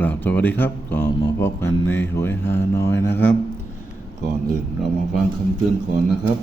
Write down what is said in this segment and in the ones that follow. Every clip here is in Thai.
กราบสวัสดีครับ ก็มาพบกันในหวยฮานอยนะครับ ก่อนอื่นเรามาฟังคำเตือนก่อนนะครับ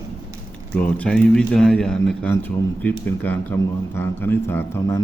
โปรดใช้วิจารณญาณในการชมคลิปเป็นการคำนวณทางคณิตศาสตร์เท่านั้น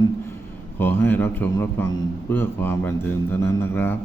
ขอให้รับชมรับฟังเพื่อความบันเทิงเท่านั้นนะครับ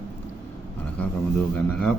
เอาละครับเรามาดูกันนะครับ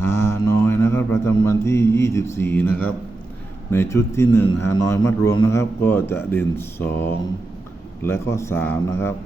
ฮานอยนะครับ ประจำวันที่ 24 นะครับ ในชุดที่ 1 ฮานอยมัดรวมนะครับ ก็จะเด่น 2 และก็ 3 นะครับ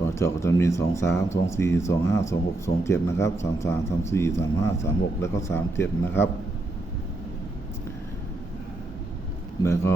ตัวเจาะก็จะมี2 3 2 4 2 5 2 6 2 7นะครับ3 3 3 4 3 5 3 6แล้วก็3 7นะครับแล้วก็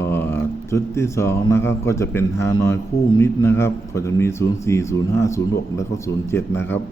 ชุดที่2นะครับก็จะเป็นฮานอยคู่มิดนะครับ ก็จะมี0 4 0 5 0 6แล้วก็0 7นะครับ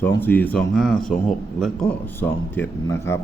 2 4 2 5 2 6แล้วก็2 7นะครับ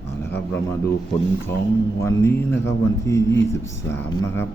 เอาละครับเรามาดูผลของวันนี้นะครับวันที่23นะครับ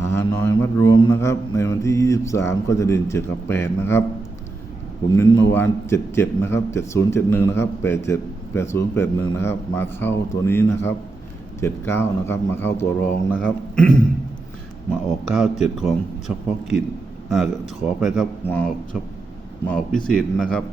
ฮานอยมัดรวมนะครับ ในวันที่ 23 ก็จะเด่น7กับ8นะครับ ผมเน้นเมื่อวาน77นะครับ7071นะครับ87 8081นะครับ มาเข้าตัวนี้นะครับ79นะครับ มาเข้าตัวรองนะครับ มาออก97ของเฉพาะกิจอ่าขอไปครับมาออกเฉพมาออกพิเศษนะครับ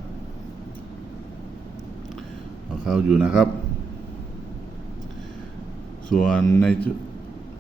มาเข้าอยู่นะครับ ส่วนใน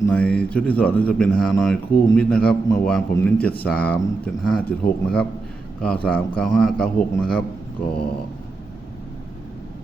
ในชุดที่สองนี่จะเป็นฮานอยคู่มิดนะครับเมื่อวานผมเน้นเจ็ดสามเจ็ดห้าเจ็ดหกนะครับเก้าสามเก้าห้าเก้าหกนะครับ ก็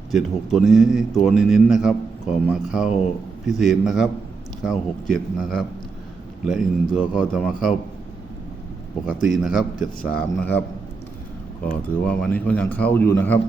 เจ็ดหกตัวนี้ตัวนี้เน้นนะครับ ก็มาเข้าพิเศษนะครับเข้าหกเจ็ดนะครับ และอีกหนึ่งตัวก็จะมาเข้าปกตินะครับเจ็ดสามนะครับ ก็ถือว่าวันนี้เขายังเข้าอยู่นะครับ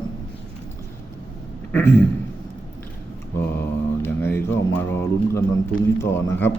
ก็มารอลุ้นกันวันพรุ่งนี้ต่อนะครับ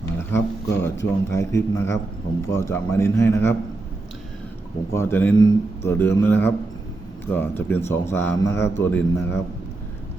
เอาละครับก็ช่วงท้ายคลิปนะครับ ผมก็จะมาเน้นให้นะครับ ผมก็จะเน้นตัวเดิมเลยนะครับ ก็จะเป็นสองสามนะครับ ตัวเด่นนะครับ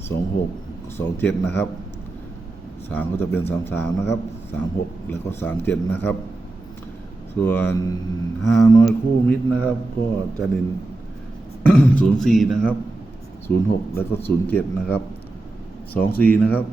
สองหกสองเจ็ดนะครับสามก็จะเป็นสามสามนะครับสามหกแล้วก็สามเจ็ดนะครับ ส่วนห้าน้อยคู่มิตรนะครับ ก็จะเด่นศูนย์สี่นะครับศูนย์หกแล้วก็ศูนย์เจ็ดนะครับ สองสี่นะครับ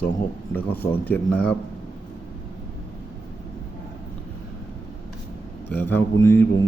สองหกแล้วก็สองเจ็ดนะครับ แต่ถ้าพรุ่งนี้ผม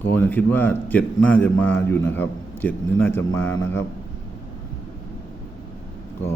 ก็ยังคิดว่าเจ็ดน่าจะมาอยู่นะครับเจ็ดนี่น่าจะมานะครับ ก็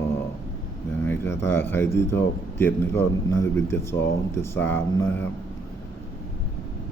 ยังไงก็ถ้าใครที่ชอบเจ็ดนี่ก็น่าจะเป็นเจ็ดสองเจ็ดสามนะครับ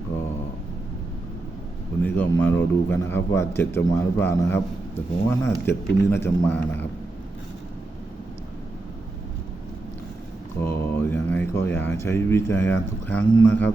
ก็ วันนี้ก็มารอดูกันนะครับ ว่าเจ็ดจะมาหรือเปล่านะครับ แต่ผมว่าน่าเจ็ดพรุ่งนี้น่าจะมานะครับ ก็ยังไงก็อยากใช้วิจารณญาณทุกครั้งนะครับ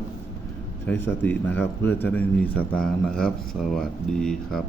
ใช้สตินะครับ เพื่อจะได้มีสตางค์นะครับ สวัสดีครับ